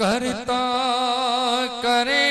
करता करे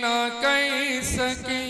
ना कह सके।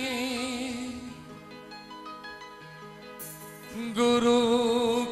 गुरु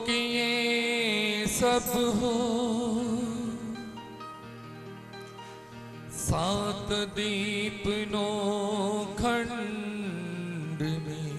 किए सब हो। सात दीप नो खंड में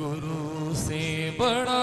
गुरु से बड़ा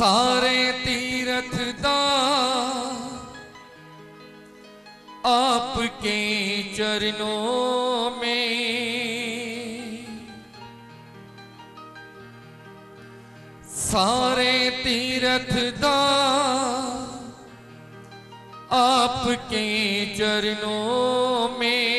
सारे तीरथ दा आपके चरणों में। सारे तीरथ दा आपके चरणों में।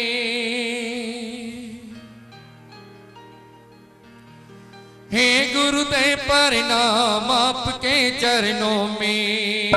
गुरुदेव प्रणाम आपके चरणों में।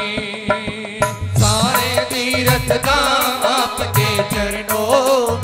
सारे तीर्थ धाम आपके चरणों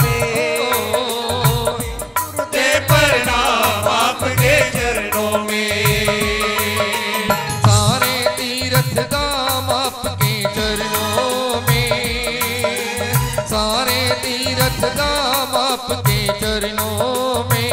सारे तीरथ धाम आपके चरणों में।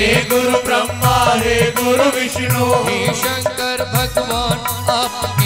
हे गुरु ब्रह्मा हे गुरु विष्णु। हे शंकर भगवान आपके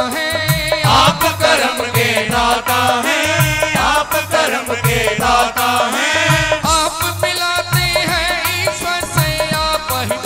है। आप कर्म के दाता हैं। आप कर्म के दाता हैं। आप मिलाते हैं ईश्वर से आप ही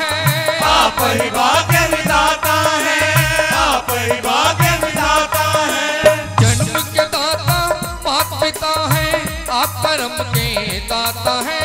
है। आप ही है। आप ही है। जन्म के दाता मात पिता है। आप कर्म के दाता है।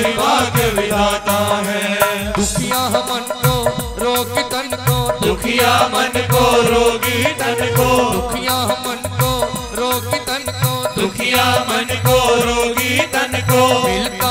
आप ही भाग्य विधाता है। दुखिया मन को रोगी तन को। दुखिया मन को रोगी तन को। दुखिया मन को रोगी तन को। दुखिया मन को रोगी तन को। मिलता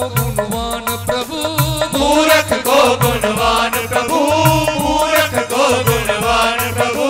गुणवान प्रभु। मूर्ख को गुणवान प्रभु मूर्ख को गुणवान प्रभु।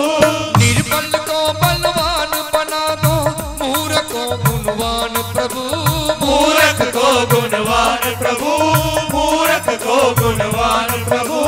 निर्बल को बलवान बना दो मूर्ख को गुणवान प्रभु। मूर्ख को गुणवान प्रभु मूर्ख को गुणवान प्रभु।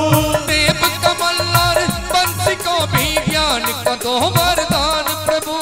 देव कमल और बंसी को भी ज्ञान का दो वरदान प्रभु।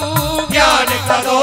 ज्ञान का दो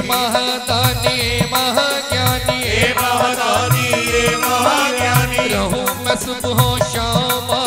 महादानी महाज्ञानी। हे महारानी हे महाज्ञानी। रहूँ मैं सुबह शाम।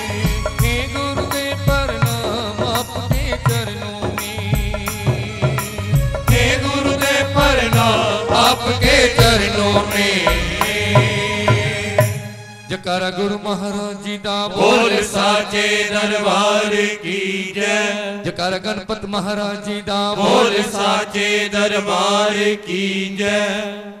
जकारा गुरु महाराज जी दा बोल साचे दरबार की जय। जकर गणपत महाराज जी दा बोल साचे दरबार की जय।